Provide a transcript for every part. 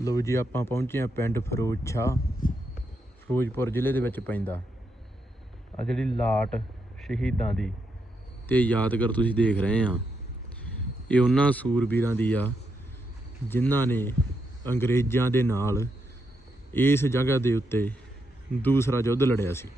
ਲੋ ਜੀ, ਆਪਾਂ ਪਹੁੰਚੇ ਆ ਪਿੰਡ ਫਿਰੋਜ਼ਸ਼ਾਹ ਫਿਰੋਜ਼ਪੁਰ ਜ਼ਿਲ੍ਹੇ ਦੇ ਵਿੱਚ ਪੈਂਦਾ। ਆ ਜਿਹੜੀ ਲਾਟ ਸ਼ਹੀਦਾਂ ਦੀ ਤੇ ਯਾਦਗਾਰ ਤੁਸੀਂ ਦੇਖ ਰਹੇ ਆ ਇਹ ਉਹਨਾਂ ਸੂਰਬੀਰਾਂ ਦੀ ਆ, ਜਿਨ੍ਹਾਂ ਨੇ ਅੰਗਰੇਜ਼ਾਂ ਦੇ ਨਾਲ ਇਸ ਜਗ੍ਹਾ ਦੇ ਉੱਤੇ ਦੂਸਰਾ ਯੁੱਧ ਲੜਿਆ ਸੀ।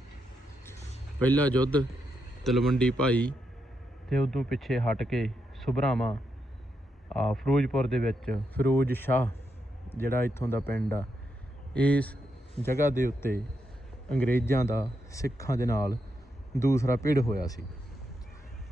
ਪਹਿਲਾ ਯੁੱਧ ਤਲਵੰਡੀ ਭਾਈ ਤੇ ਉਦੋਂ ਪਿੱਛੇ ਹਟ ਕੇ ਸੁਭਰਾਵਾਂ ਆ ਫਿਰੋਜ਼ਪੁਰ ਦੇ ਵਿੱਚ। ਫਿਰੋਜ਼ ਸ਼ਾਹ ਜਿਹੜਾ ਇੱਥੋਂ ਦਾ ਪਿੰਡ ਆ, ਇਸ ਜਗ੍ਹਾ ਦੇ ਉੱਤੇ ਅੰਗਰੇਜ਼ਾਂ ਦਾ, ਸਿੱਖਾਂ ਦੇ ਨਾਲ ਦੂਸਰਾ ਭਿੜ ਹੋਇਆ ਸੀ।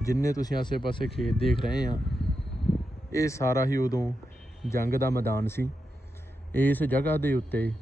ਜਿੰਨੇ ਤੁਸੀਂ ਆਸੇ-ਪਾਸੇ ਖੇਤ ਦੇਖ ਰਹੇ ਆ, ਇਹ ਸਾਰਾ ਹੀ ਉਦੋਂ ਜੰਗ ਦਾ ਮੈਦਾਨ ਸੀ। ਇਸ ਜਗ੍ਹਾ ਦੇ ਉੱਤੇ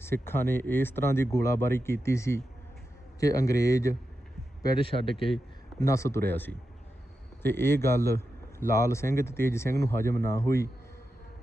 ਸਿੱਖਾਂ ਨੇ ਇਸ ਤਰ੍ਹਾਂ ਦੀ ਗੋਲਾਬਾਰੀ ਕੀਤੀ ਸੀ ਕਿ ਅੰਗਰੇਜ਼ ਪਿੰਡ ਛੱਡ ਕੇ ਨੱਸ ਤੁਰਿਆ ਸੀ। ਤੇ ਇਹ ਗੱਲ ਲਾਲ ਸਿੰਘ ਤੇ ਤੇਜ ਸਿੰਘ ਨੂੰ ਹਜਮ ਨਾ ਹੋਈ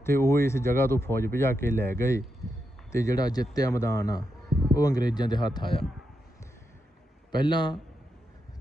ਤੇ ਉਹ ਇਸ ਜਗ੍ਹਾ ਤੋਂ ਫੌਜ ਭਜਾ ਕੇ ਲੈ ਗਏ ਤੇ ਜਿਹੜਾ ਜਿੱਤਿਆ ਮੈਦਾਨ ਆ, ਉਹ ਅੰਗਰੇਜ਼ਾਂ ਦੇ ਹੱਥ ਆਇਆ। ਪਹਿਲਾਂ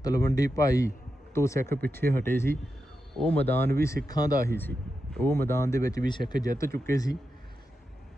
ਤਲਵੰਡੀ ਭਾਈ ਤੋਂ ਸਿੱਖ ਪਿੱਛੇ ਹਟੇ ਸੀ। ਉਹ ਮੈਦਾਨ ਵੀ ਸਿੱਖਾਂ ਦਾ ਹੀ ਸੀ। ਉਹ ਮੈਦਾਨ ਦੇ ਵਿੱਚ ਵੀ ਸਿੱਖ ਜਿੱਤ ਚੁੱਕੇ ਸੀ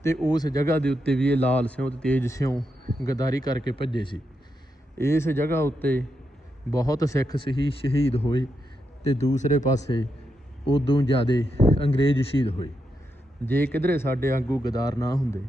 ਤੇ ਉਸ ਜਗ੍ਹਾ ਦੇ ਉੱਤੇ ਵੀ ਇਹ ਲਾਲ ਸਿਉਂ ਤੇ ਤੇਜ ਸਿਉਂ ਗਦਾਰੀ ਕਰਕੇ ਭੱਜੇ ਸੀ। ਇਸ ਜਗ੍ਹਾ ਉੱਤੇ ਬਹੁਤ ਸਿੱਖ ਸਹੀ ਸ਼ਹੀਦ ਹੋਏ ਤੇ ਦੂਸਰੇ ਪਾਸੇ ਉਦੋਂ ਜ਼ਿਆਦੇ ਅੰਗਰੇਜ਼ ਸ਼ਹੀਦ ਹੋਏ। ਜੇ ਕਿਧਰੇ ਸਾਡੇ ਆਗੂ ਗਦਾਰ ਨਾ ਹੁੰਦੇ,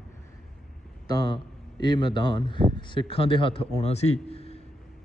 ਤਾਂ ਇਹ ਮੈਦਾਨ ਸਿੱਖਾਂ ਦੇ ਹੱਥ ਆਉਣਾ ਸੀ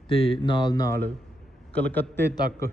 ਤੇ ਨਾਲ ਨਾਲ ਕਲਕੱਤੇ ਤੱਕ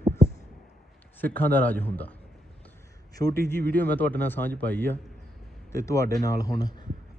ਸਿੱਖਾਂ ਦਾ ਰਾਜ ਹੁੰਦਾ। ਛੋਟੀ ਜੀ ਵੀਡੀਓ ਮੈਂ ਤੁਹਾਡੇ ਨਾਲ ਸਾਂਝ ਪਾਈ ਆ ਤੇ ਤੁਹਾਡੇ ਨਾਲ ਹੁਣ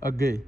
ਅੱਗੇ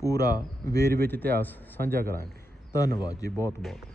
ਪੂਰਾ ਵੇਰ ਵਿੱਚ ਇਤਿਹਾਸ ਸਾਂਝਾ ਕਰਾਂਗੇ। ਧੰਨਵਾਦ ਜੀ ਬਹੁਤ ਬਹੁਤ